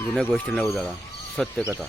जुन्या गोष्टींना उजाळा. सत्यकथा.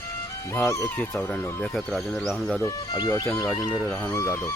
भाग एकशे चौऱ्याण्णव. लेखक राजेंद्र लहानू जाधव. अभिवाचन राजेंद्र लहानू जाधव.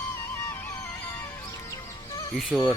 ईश्वर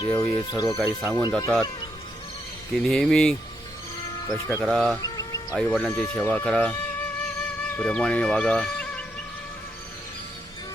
देव हे सर्व काही सांगून जातात की नेहमी कष्ट करा आईवडिलांची सेवा करा प्रेमाने वागा.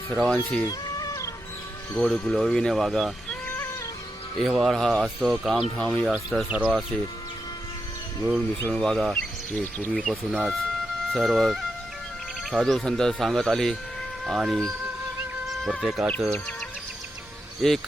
सर्वांशी गोड गुलवीने वागा. व्यवहार हा असतो कामधामही असतं सर्वांशी मिळून मिसळून वागा हे पूर्वीपासूनच सर्व साधू संत सांगत आले आणि प्रत्येकाचं एक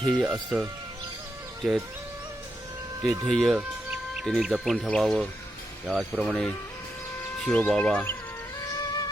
ध्येय असतं. ते ते ध्येय त्यांनी जपून ठेवावं. त्याचप्रमाणे शिवबाबा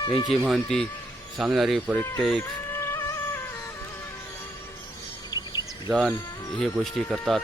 यांची महंती सांगणारे प्रत्येक जण हे गोष्टी करतात.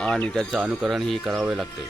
आणि त्याचं अनुकरणही करावे लागते.